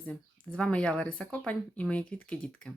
Друзі! З вами я, Лариса Копань, і мої квітки-дітки.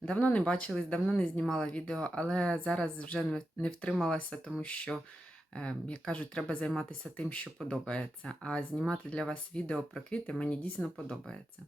Давно не бачились, давно не знімала відео, але зараз вже не- втрималася, тому що, е, як кажуть, треба займатися тим, що подобається. А знімати для вас відео про квіти мені дійсно подобається.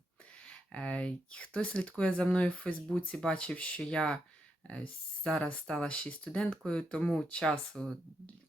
Е, Хто слідкує за мною в Фейсбуці, бачив, що я е, зараз стала ще студенткою, тому часу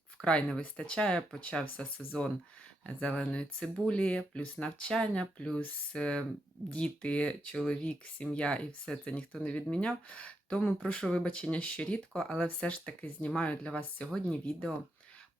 вкрай не вистачає. Почався сезон зеленої цибулі, плюс навчання, плюс е, діти, чоловік, сім'я і все це ніхто не відміняв. Тому прошу вибачення, що рідко, але все ж таки знімаю для вас сьогодні відео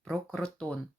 про кротон.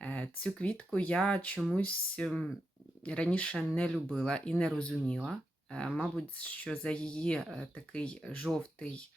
Е, Цю квітку я чомусь ем, раніше не любила і не розуміла. Е, Мабуть, що за її такий жовтий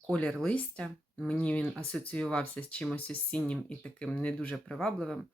колір листя. Мені він асоціювався з чимось осіннім і таким не дуже привабливим.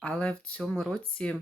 Але в цьому році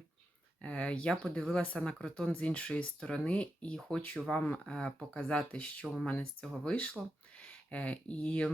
е, я подивилася на кротон з іншої сторони і хочу вам е, показати, що у мене з цього вийшло. Е, І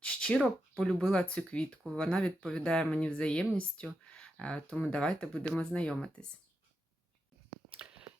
щиро полюбила цю квітку. Вона відповідає мені взаємністю, тому давайте будемо знайомитись.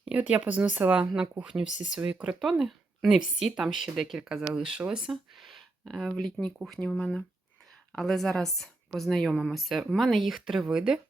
І от я позносила на кухню всі свої кротони. Не всі, там ще декілька залишилося в літній кухні в мене. Але зараз познайомимося. У мене їх три види.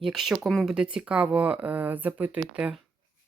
Якщо кому буде цікаво, е, запитуйте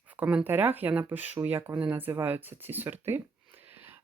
в коментарях, я напишу, як вони називаються, ці сорти.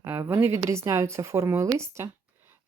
Е, Вони відрізняються формою листя.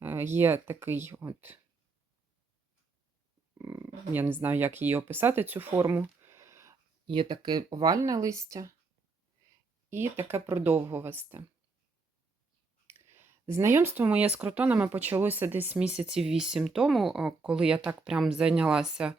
Е, Є такий, от, я не знаю, як її описати, цю форму. Є таке овальне листя і таке продовгувасте. Знайомство моє з кротонами почалося десь місяців вісім тому, коли я так прям зайнялася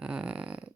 е,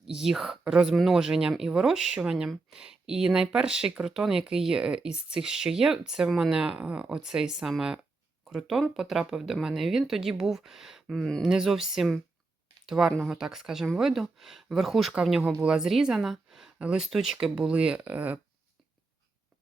їх розмноженням і вирощуванням. І найперший кротон, який е, із цих, що є, це в мене е, оцей саме кротон потрапив до мене. Він тоді був не зовсім товарного, так скажемо, виду. Верхушка в нього була зрізана, листочки були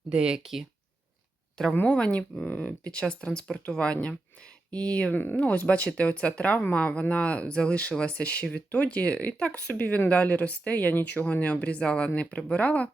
деякі травмовані під час транспортування. І, ну, ось бачите, оця травма вона залишилася ще відтоді. І так собі він далі росте. Я нічого не обрізала, не прибирала,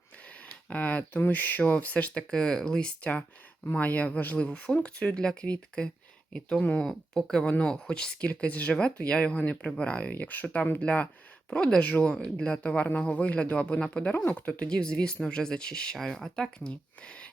е, тому що все ж таки листя має важливу функцію для квітки. І тому, поки воно хоч скількись живе, то я його не прибираю. Якщо там для продажу, для товарного вигляду або на подарунок, то тоді, звісно, вже зачищаю, а так ні.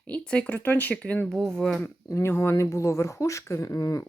І цей крутончик, він був, е, в нього не було верхушки,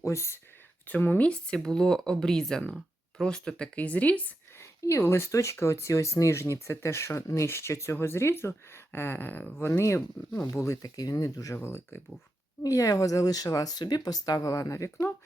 ось в цьому місці було обрізано. Просто такий зріз. І листочки, оці ось нижні, це те, що нижче цього зрізу, е, вони ну, були такі, він не дуже великий був. Я його залишила собі, поставила на вікно.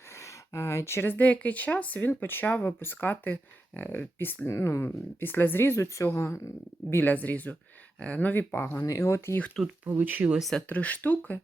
Е, Через деякий час він почав випускати е, після, ну, після зрізу цього, біля зрізу, е, нові пагони. І от їх тут вийшло три штуки.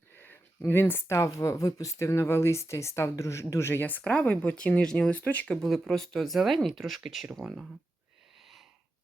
Він став, випустив нове листя і став дуже яскравий, бо ті нижні листочки були просто зелені, трошки червоного.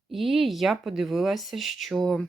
І я подивилася, що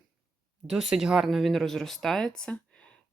досить гарно він розростається.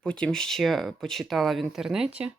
Потім ще почитала в інтернеті.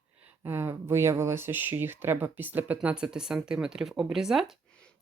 Е, Виявилося, що їх треба після 15 см обрізати.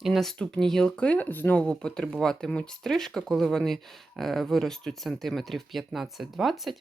І наступні гілки знову потребуватимуть стрижки, коли вони е, виростуть сантиметрів 15-20.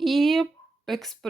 І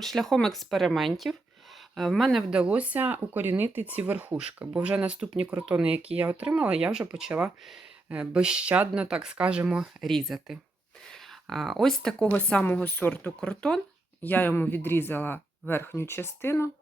шляхом експериментів е, в мене вдалося укорінити ці верхушки, бо вже наступні кротони, які я отримала, я вже почала безщадно, так скажемо, різати. Ось такого самого сорту кротон. Я йому відрізала верхню частину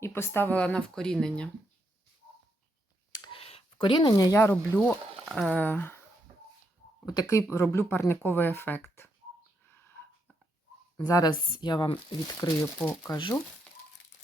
і поставила на вкорінення. Вкорінення я роблю е, отакий роблю парниковий ефект. Зараз я вам відкрию, покажу.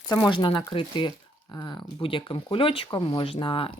Це можна накрити е, будь-яким кульочком, можна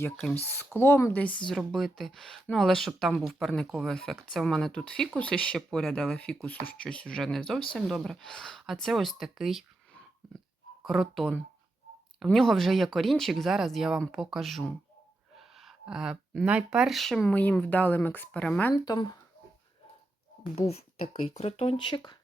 якимсь склом десь зробити. Ну, але щоб там був парниковий ефект. Це у мене тут фікуси ще поряд, але фікусу щось вже не зовсім добре. А це ось такий кротон. В нього вже є корінчик, зараз я вам покажу. Е, Найпершим моїм вдалим експериментом був такий кротончик.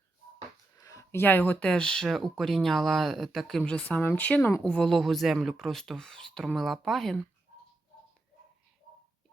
Я його теж укоріняла таким же самим чином. У вологу землю просто встромила пагін.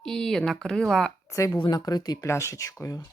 І накрила. Цей був накритий пляшечкою.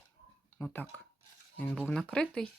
Отак. Він був накритий.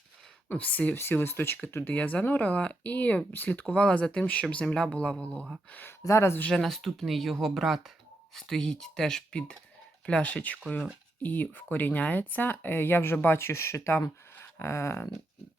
Ну, всі, всі листочки туди я занурила і слідкувала за тим, щоб земля була волога. Зараз вже наступний його брат стоїть теж під пляшечкою і вкоріняється. Е, Я вже бачу, що там е,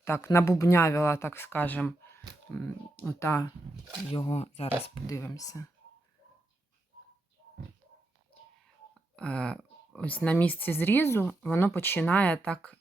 так набубнявіла, так скажем, ота його зараз подивимося. Е, ось на місці зрізу воно починає так.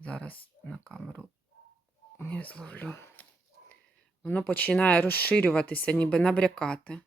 Зараз на камеру я зловлю. Воно починає розширюватися, ніби набрякати.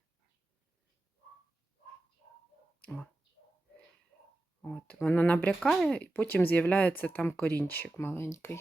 От, воно набрякає, і потім з'являється там корінчик маленький.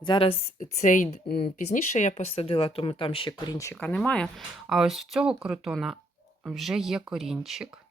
Зараз цей пізніше я посадила, тому там ще корінчика немає. А ось в цього крутона вже є корінчик.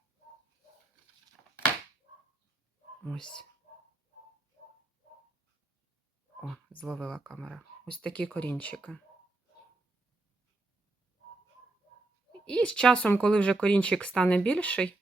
Ось. О, зловила камера. Ось такі корінчики. І з часом, коли вже корінчик стане більший,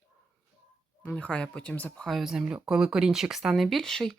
нехай я потім запхаю землю. Коли корінчик стане більший,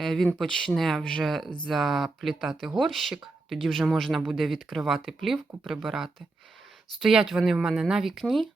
е, він почне вже заплітати горщик, тоді вже можна буде відкривати плівку, прибирати. Стоять вони в мене на вікні.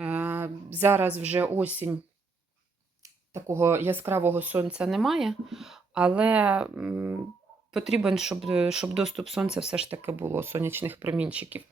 Е, Зараз вже осінь, такого яскравого сонця немає, але потрібен, щоб, щоб доступ сонця все ж таки було, сонячних промінчиків.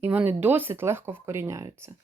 І вони досить легко вкоріняються.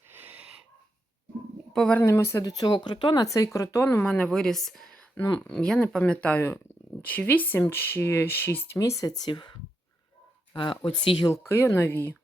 Повернемося до цього крутона. Цей крутон у мене виріс, ну, я не пам'ятаю, чи 8, чи 6 місяців. Е, Оці гілки нові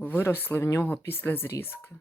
виросли в нього після зрізки.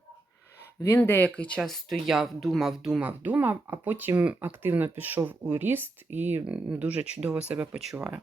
Він деякий час стояв, думав, думав, думав, а потім активно пішов у ріст і дуже чудово себе почуває.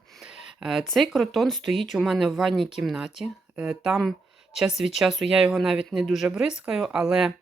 Е, Цей кротон стоїть у мене в ванній кімнаті. Е, Там час від часу я його навіть не дуже бризкаю, але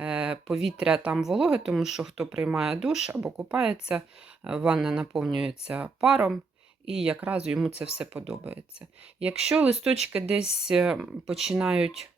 е, повітря там вологе, тому що хто приймає душ або купається, ванна наповнюється паром, і якраз йому це все подобається. Якщо листочки десь е, починають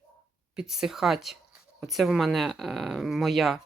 підсихати, оце в мене е, моя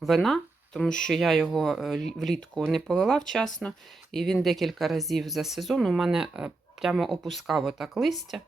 вина, тому що я його е, влітку не полила вчасно, і він декілька разів за сезон у мене прямо опускав отак листя.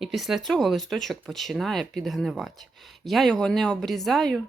І після цього листочок починає підгнивати. Я його не обрізаю,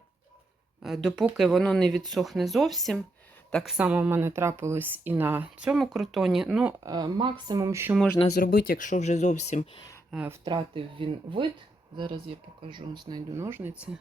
допоки воно не відсохне зовсім. Так само в мене трапилось і на цьому крутоні. Ну, е, максимум, що можна зробити, якщо вже зовсім е, втратив він вид. Зараз я покажу, знайду ножниці.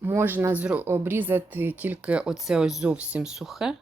Можна обрізати тільки оце ось зовсім сухе.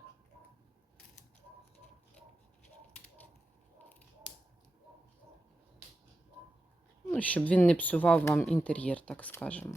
Ну, щоб він не псував вам інтер'єр, так скажемо.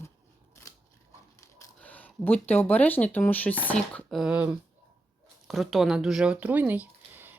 Будьте обережні, тому що сік е, кротона дуже отруйний,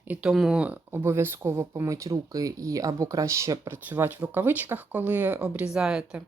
і тому обов'язково помить руки і або краще працювати в рукавичках, коли обрізаєте.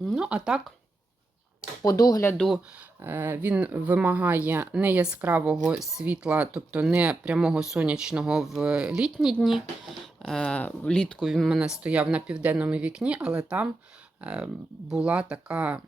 Ну, а так, по догляду е, він вимагає не яскравого світла, тобто не прямого сонячного в літні дні. Е, Влітку він в мене стояв на південному вікні, але там була така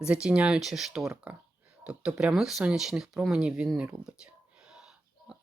затіняюча шторка. Тобто прямих сонячних променів він не любить.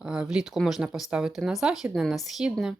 Е, Влітку можна поставити на західне, на східне,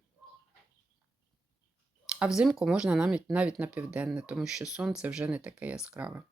а взимку можна навіть, навіть на південне, тому що сонце вже не таке яскраве.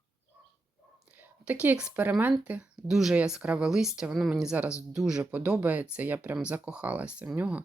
Такі експерименти, дуже яскраве листя, воно мені зараз дуже подобається. Я прям закохалася в нього.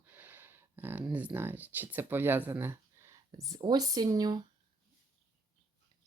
Е, Не знаю, чи це пов'язане з осінню,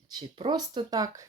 чи просто так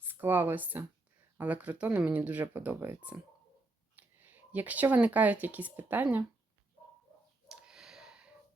склалося. Але крутони мені дуже подобаються. Якщо виникають якісь питання,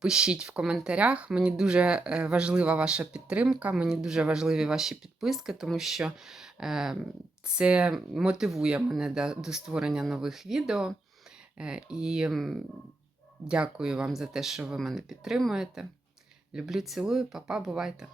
пишіть в коментарях. Мені дуже е, важлива ваша підтримка, мені дуже важливі ваші підписки, тому що е, це мотивує мене до, створення нових відео. Е, І дякую вам за те, що ви мене підтримуєте. Люблю, цілую, папа, бувайте!